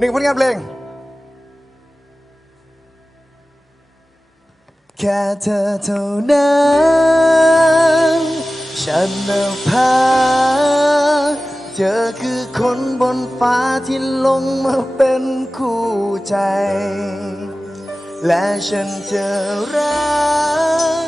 หนึ่งผลงานเพลง แค่เธอเท่านั้นฉันนภาเธอคือคนบนฟ้าที่ลงมาเป็นคู่ใจ และฉันจะรัก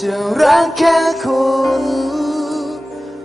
จะรักแค่คุณ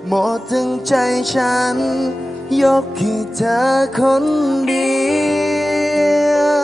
หมดทั้งใจฉัน ยกให้เธอคนเดียว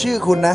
ชื่อคุณนะ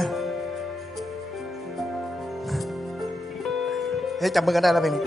เฮ้ยจำมือกันได้แล้วเพลงนี้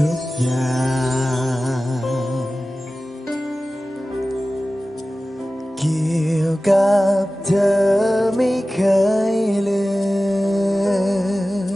ทุกอย่าง เกี่ยวกับเธอไม่เคยลื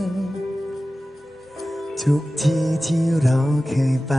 ม ทุกที่ที่เราเคยไป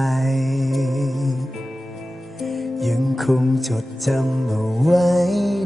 ยังคงจดจำเอาไว้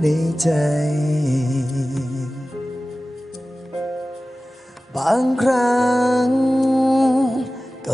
ในใจบางครั้ง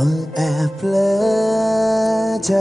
ก็แอบเผลอใจ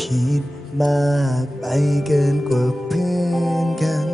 คิดมากไปเกินกว่าเพื่อนกัน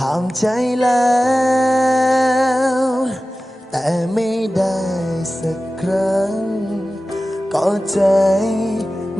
ห้ามใจแล้ว แต่ไม่ได้สักครั้ง ก็ใจ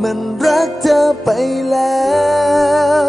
มันรักเธอไปแล้ว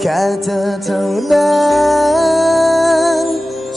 แค่เธอเท่านั้น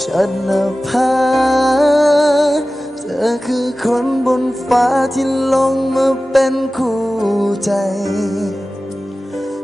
ฉันนภาเธอ คือคนบนฟ้าที่ลงมาเป็นคู่ใจ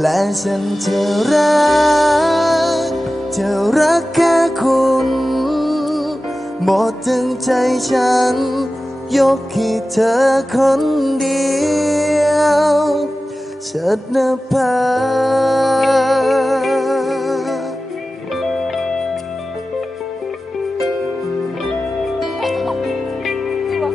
และฉันจะรัก จะรักแค่คุณหมดทั้งใจฉัน ยกให้เธอคนเดียว ฉันนภา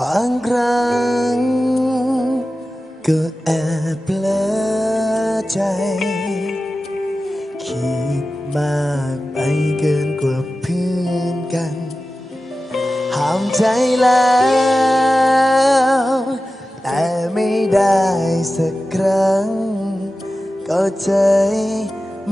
บางครั้งก็แอบเลอใจ คิดมากไปเกินกว่าเพื่อนกัน ห้ามใจแล้ว แต่ไม่ได้สักครั้ง ก็ใจ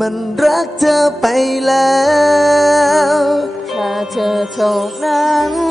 มันรักเธอไปแล้วแค่เธอเท่านั้น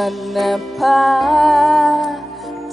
ฉันนับพา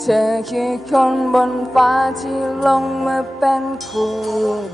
เธอคือคนบนฟ้าที่ลงมาเป็นคู่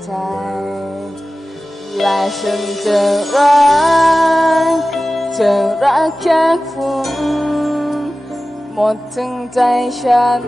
ใจและฉันจะรักจะรักแค่คุณหมดทั้งใจฉัน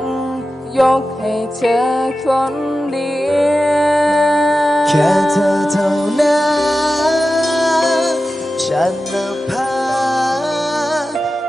ยกให้เธอคนเดียวแค่เธอเท่านั้นฉันนภา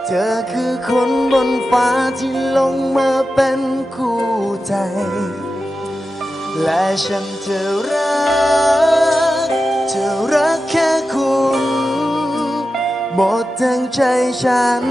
เธอคือคนบนฟ้าที่ลงมาเป็นคู่ใจ และฉันจะรักจะรักแค่คุณ หมดทั้งใจฉัน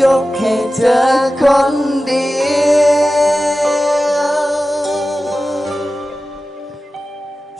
ยกให้เธอคนเดียว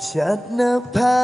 ฉันนภา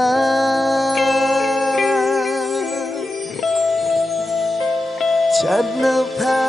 ฉันนภา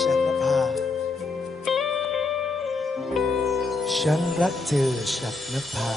ฉันนภาฉันรักเธอฉันนภา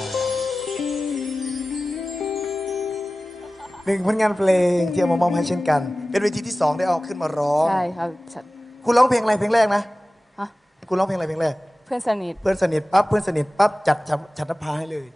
หนึ่งผลงานเพลงที่เอามามอบให้เช่นกัน เป็นเวทีที่สองได้เอาขึ้นมาร้อง ใช่ครับฉันคุณร้องเพลงอะไรเพลงแรกนะฮะ คุณร้องเพลงอะไรเพลงแรก เพื่อนสนิท เพื่อนสนิทปั๊บเพื่อนสนิทปั๊บจัดฉันนภาให้เลย